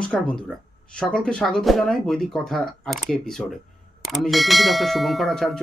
নমস্কার বন্ধুরা। সকলকে স্বাগত জানাই বৈদিক কথা আজকে এপিসোডে আমি জ্যোতিষী ডক্টর শুভঙ্কর আচার্য।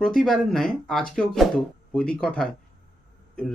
প্রতিবারের ন্যায় আজকেও কিন্তু বৈদিক কথায়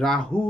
রাহু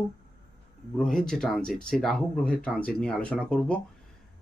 গ্রহের যে ট্রানজিট সেই রাহু গ্রহের ট্রানজিট নিয়ে আলোচনা করব।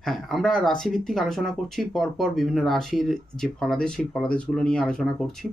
হ্যাঁ আমরা রাশিভিত্তিক আলোচনা করছি, পরপর বিভিন্ন রাশির যে ফলাদেশ, সেই ফলাদেশগুলো নিয়ে আলোচনা করছি।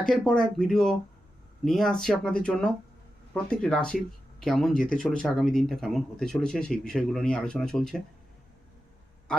একের পর এক ভিডিও নিয়ে আসছি আপনাদের জন্য। প্রত্যেকটি রাশির কেমন যেতে চলেছে, আগামী দিনটা কেমন হতে চলেছে, সেই বিষয়গুলো নিয়ে আলোচনা চলছে।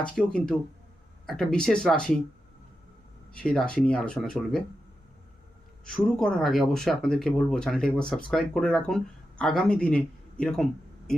আজকেও কিন্তু একটা বিশেষ রাশি সেই রাশি নিয়ে আলোচনা চলবে। শুরু করার আগে অবশ্যই আপনাদেরকে বলব, চ্যানেলটি একবার সাবস্ক্রাইব করে রাখুন। আগামী দিনে এরকম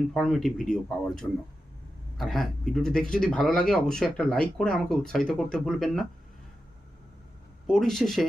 ইনফরমেটিভ ভিডিও পাওয়ার জন্য। আর হ্যাঁ ভিডিওটি দেখে যদি ভালো লাগে, অবশ্যই একটা লাইক করে আমাকে উৎসাহিত করতে ভুলবেন না। পরিশেষে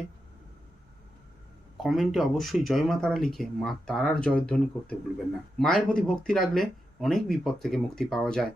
কমেন্টে অবশ্যই জয় মা তারা লিখে মা তারার জয়ধ্বনি করতে ভুলবেন না। মায়ের প্রতি ভক্তি রাখলে অনেক বিপদ থেকে মুক্তি পাওয়া যায়।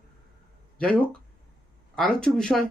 যাই হোক আলোচ্য বিষয়,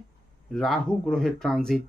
রাহু গ্রহের ট্রানজিট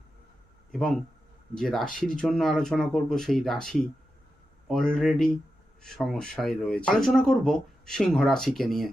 এবং যে রাশির জন্য আলোচনা করব, সেই রাশি অলরেডি সমস্যায় রয়েছে। আলোচনা করব সিংহ রাশিকে নিয়ে।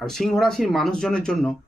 আর সিংহ রাশির মানুষজনের জন্য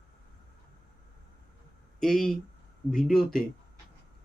এই ভিডিওতে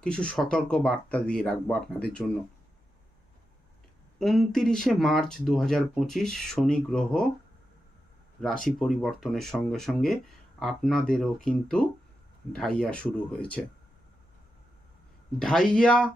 কিছু সতর্ক বার্তা দিয়ে রাখব আপনাদের জন্য। উনতিরিশে মার্চ দু হাজার পঁচিশ শনি গ্রহ রাশি পরিবর্তনের সঙ্গে সঙ্গে আপনাদেরও কিন্তু ঢাইয়া শুরু হয়েছে। ঢাইয়া,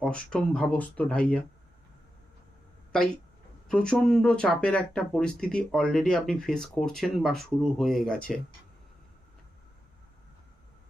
অষ্টম ভাবস্থ ঢাইয়া। তাই প্রচণ্ড চাপের একটা পরিস্থিতি অলরেডি আপনি ফেস করছেন বা শুরু হয়ে গেছে।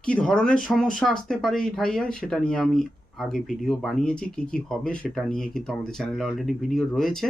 কি ধরনের সমস্যা আসতে পারে এই ঢাইয়ায় সেটা নিয়ে আমি আগে ভিডিও বানিয়েছি, কি কি হবে সেটা নিয়ে কিন্তু আমাদের চ্যানেলে অলরেডি ভিডিও রয়েছে।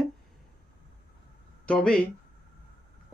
তবে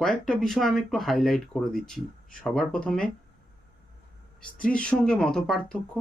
কয়েকটা বিষয় আমি একটু হাইলাইট করে দিচ্ছি। সবার প্রথমে, স্ত্রীর সঙ্গে মতপার্থক্য,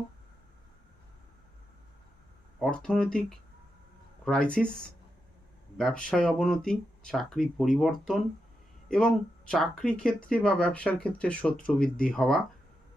অর্থনৈতিক ক্রাইসিস ব্যবসায় অবনতি, চাকরি পরিবর্তন এবং চাকরি ক্ষেত্রে বা ব্যবসার ক্ষেত্রে শত্রু বৃদ্ধি হওয়া,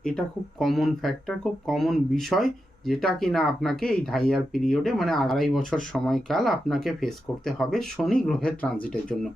এটা খুব কমন ফ্যাক্টর খুব কমন বিষয় যেটা কি না আপনাকে এই ঢাইয়ার পিরিয়ডে মানে আড়াই বছর সময়কাল আপনাকে ফেস করতে হবে শনি গ্রহের ট্রানজিটের জন্য।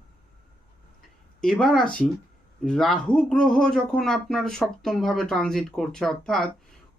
এবার আসি, রাহু গ্রহ যখন আপনার সপ্তমভাবে ট্রানজিট করছে, অর্থাৎ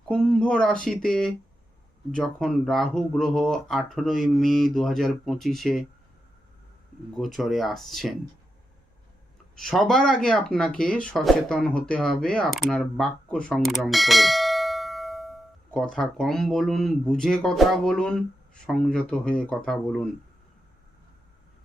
কুম্ভ রাশিতে যখন রাহু গ্রহ আঠেরোই মে দু হাজার পঁচিশে গোচরে আসছেন, সবার আগে আপনাকে সচেতন হতে হবে, আপনার বাক্য সংযম করে। কথা কম বলুন, বুঝে কথা বলুন, সংযত হয়ে কথা বলুন।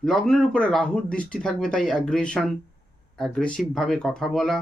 লগ্নের উপরে রাহুর দৃষ্টি থাকবে তাই অ্যাগ্রেশন অ্যাগ্রেসিভভাবে কথা বলা,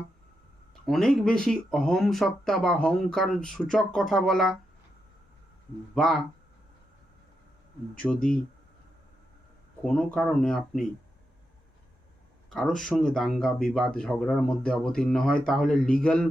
অনেক বেশি অহম সত্তা বা অহংকার সূচক কথা বলা বা যদি কোনো কারণে আপনি কারোর সঙ্গে দাঙ্গা, বিবাদ, ঝগড়ার মধ্যে অবতীর্ণ হয়, তাহলে লিগ্যাল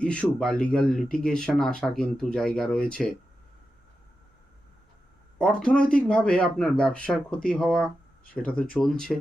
ইস্যু বা লিগ্যাল লিটিগেশন আসা কিন্তু জায়গা রয়েছে। অর্থনৈতিকভাবে আপনার ব্যবসার ক্ষতি হওয়া সেটা তো চলছে।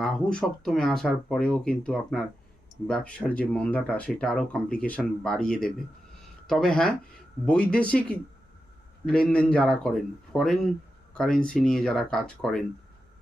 রাহু সপ্তমে আসার পরেও কিন্তু আপনার ব্যবসার যে মন্দাটা, সেটা আরও কমপ্লিকেশন বাড়িয়ে দেবে। তবে হ্যাঁ বৈদেশিক লেনদেন যারা করেন ফরেন কারেন্সি নিয়ে যারা কাজ করেন,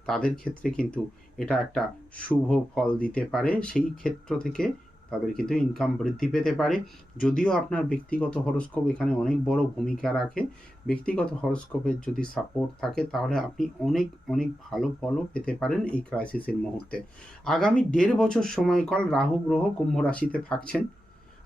তাদের ক্ষেত্রে কিন্তু এটা একটা শুভ ফল দিতে পারে। সেই ক্ষেত্র থেকে তাদের কিন্তু ইনকাম বৃদ্ধি পেতে পারে। যদিও আপনার ব্যক্তিগত হরস্কোপ এখানে অনেক বড় ভূমিকা রাখে। ব্যক্তিগত হরস্কোপের যদি সাপোর্ট থাকে, তাহলে আপনি অনেক অনেক ভালো ফলও পেতে পারেন এই ক্রাইসিসের মুহূর্তে। আগামী দেড় বছর সময়কাল রাহু, গ্রহ কুম্ভ রাশিতে থাকছেন।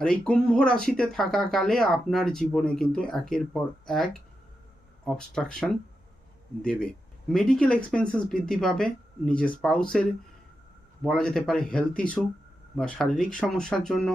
আর এই কুম্ভ রাশিতে থাকাকালে আপনার জীবনে কিন্তু একের পর এক অবস্ট্রাকশন দেবে। মেডিকেল এক্সপেন্সেস বৃদ্ধি পাবে। নিজের স্পাউসের বলা যেতে পারে হেলথ ইস্যু বা শারীরিক সমস্যার জন্য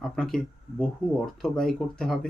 আপনাকে বহু অর্থ ব্যয় করতে হবে।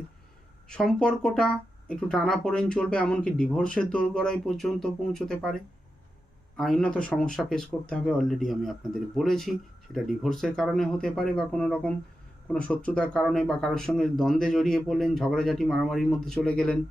সম্পর্কটা একটু টানা পড়েন চলবে, এমনকি ডিভোর্সের দোরগড়াই পর্যন্ত পৌঁছতে পারে। আইনত সমস্যা ফেস করতে হবে অলরেডি আমি আপনাদের বলেছি, সেটা ডিভোর্সের কারণে হতে পারে বা কোনো রকম কোনো শত্রুতার কারণে বা কারোর সঙ্গে দ্বন্দ্বে জড়িয়ে পড়লেন, ঝগড়াঝাটি, মারামারির মধ্যে চলে গেলেন,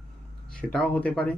সেটাও হতে পারে।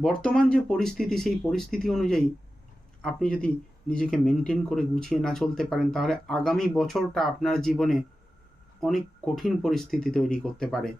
বর্তমান যে পরিস্থিতি, সেই পরিস্থিতি অনুযায়ী আপনি যদি নিজেকে মেনটেন করে গুছিয়ে না চলতে পারেন, তাহলে আগামী বছরটা আপনার জীবনে অনেক কঠিন পরিস্থিতি তৈরি করতে পারে।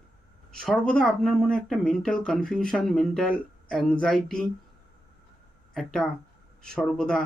সর্বদা আপনার মনে একটা মেন্টাল কনফিউশন মেন্টাল অ্যাংজাইটি একটা সর্বদা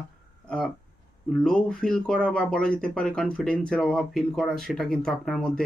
লো ফিল করা বা বলা যেতে পারে কনফিডেন্সের অভাব ফিল করা, সেটা কিন্তু আপনার মধ্যে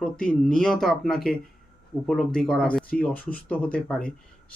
প্রতিনিয়ত আপনাকে উপলব্ধি করাবে। স্ত্রী অসুস্থ হতে পারে,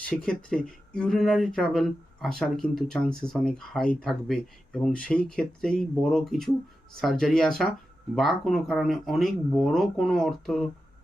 সেক্ষেত্রে ইউরিনারি ট্রাভেল আসার কিন্তু চান্সেস অনেক হাই থাকবে এবং সেই ক্ষেত্রেই বড় কিছু সার্জারি আসা বা কোনো কারণে অনেক বড় কোনো অর্থ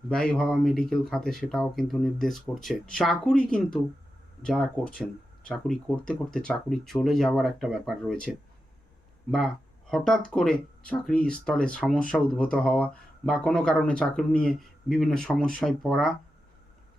ব্যয় হওয়া মেডিকেল খাতে সেটাও কিন্তু নির্দেশ করছে। চাকুরি কিন্তু যারা করছেন, চাকুরি করতে করতে চাকুরি চলে যাওয়ার একটা ব্যাপার রয়েছে বা হঠাৎ করে চাকরি স্থলে সমস্যা উদ্ভূত হওয়া বা কোনো কারণে চাকরি নিয়ে বিভিন্ন সমস্যায় পড়া,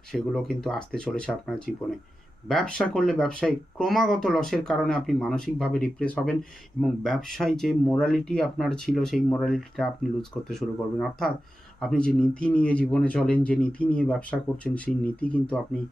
সেগুলো কিন্তু আসতে চলেছে আপনার জীবনে। ব্যবসা করলে ব্যবসায় ক্রমাগত লসের কারণে আপনি মানসিকভাবে রিপ্রেস হবেন এবং ব্যবসায় যে মোরালিটি আপনার ছিল, সেই মোরালিটিটা আপনি লুজ করতে শুরু করবেন। অর্থাৎ আপনি যে নীতি নিয়ে জীবনে চলেন, যে নীতি নিয়ে ব্যবসা করছেন, সেই নীতি কিন্তু আপনি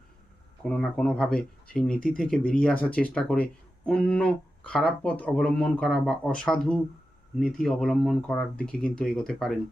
কোনো না কোনোভাবে সেই নীতি থেকে বেরিয়ে আসার চেষ্টা করে অন্য খারাপ পথ অবলম্বন করা বা অসাধু নীতি অবলম্বন করার দিকে কিন্তু এগোতে পারেন।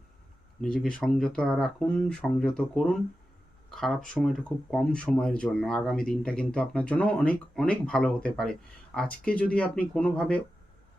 নিজেকে সংযত রাখুন, সংযত করুন। খারাপ সময়টা খুব কম সময়ের জন্য, আগামী দিনটা কিন্তু আপনার জন্য অনেক অনেক ভালো হতে পারে। আজকে যদি আপনি কোনোভাবে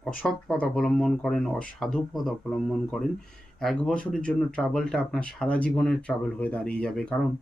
অসৎ পথ অবলম্বন করেন, অসাধু পথ অবলম্বন করেন, এক বছরের জন্য ট্রাভেলটা আপনার সারা জীবনের ট্রাভেল হয়ে দাঁড়িয়ে যাবে। কারণ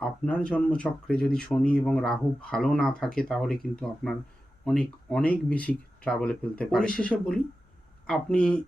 আপনার জন্মচক্রে যদি শনি এবং রাহু ভালো না থাকে, তাহলে কিন্তু আপনার অনেক অনেক বেশি ট্রাভেলে ফেলতে পারে। পরিশেষে বলি, আপনি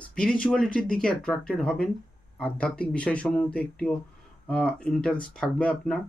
স্পিরিচুয়ালিটির দিকে অ্যাট্রাক্টেড হবেন। আধ্যাত্মিক বিষয় বিষয়সমূহতে একটিও ইন্টারেস্ট থাকবে আপনার।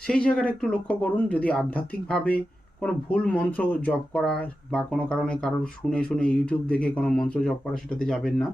সেই জায়গাটা একটু লক্ষ্য করুন, যদি আধ্যাত্মিকভাবে কোনো ভুল মন্ত্র জপ করা বা কোনো কারণে কারোর শুনে শুনে ইউটিউব দেখে কোনো মন্ত্র জপ করা, সেটাতে যাবেন না।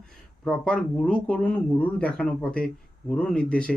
প্রপার গুরু করুন গুরুর দেখানো পথে গুরুর নির্দেশে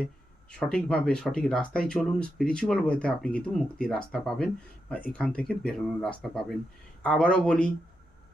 সঠিকভাবে, সঠিক রাস্তায় চলুন। স্পিরিচুয়াল ওয়েতে আপনি কিন্তু মুক্তির রাস্তা পাবেন বা এখান থেকে বেরোনোর রাস্তা পাবেন। আবারও বলি,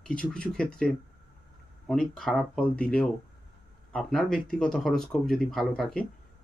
কিছু কিছু ক্ষেত্রে অনেক খারাপ ফল দিলেও আপনার ব্যক্তিগত হরস্কোপ যদি ভালো থাকে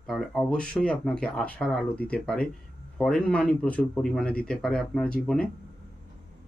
তাহলে অবশ্যই আপনাকে আশার আলো দিতে পারে ফরেন মানি প্রচুর পরিমাণে দিতে পারে আপনার জীবনে।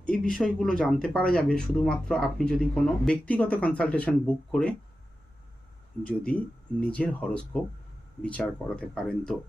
এই বিষয়গুলো জানতে পারা যাবে, শুধুমাত্র আপনি যদি কোনো ব্যক্তিগত কনসালটেশন বুক করে যদি নিজের হরস্কোপ বিচার করাতে পারেন তো।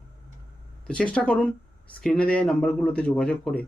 তো চেষ্টা করুন স্ক্রিনে দেওয়া নাম্বারগুলোতে যোগাযোগ করে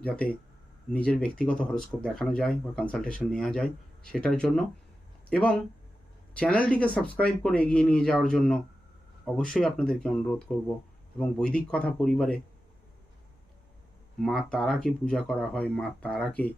যাতে নিজের ব্যক্তিগত হরস্কোপ দেখানো যায় বা কনসালটেশন নেওয়া যায় সেটার জন্য। এবং চ্যানেলটিকে সাবস্ক্রাইব করে এগিয়ে নিয়ে যাওয়ার জন্য অবশ্যই আপনাদেরকে অনুরোধ করব এবং বৈদিক কথা পরিবারে মা তারাকে পূজা করা হয়, মা তারাকে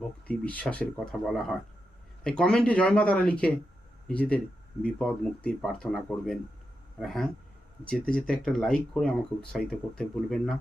ভক্তি বিশ্বাসের কথা বলা হয়। তাই কমেন্টে জয় মা তারা লিখে নিজেদের বিপদ মুক্তির প্রার্থনা করবেন। আর হ্যাঁ যেতে যেতে একটা লাইক করে আমাকে উৎসাহিত করতে ভুলবেন না।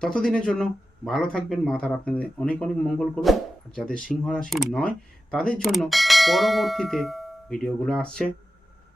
ততদিনের জন্য ভালো থাকবেন। মা তারা আপনাদের অনেক অনেক মঙ্গল করুন। আর যাদের সিংহ রাশি নয়, তাদের জন্য পরবর্তীতে ভিডিওগুলো আসছে।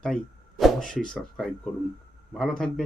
তাই অবশ্যই সাবস্ক্রাইব করুন। ভালো থাকবেন।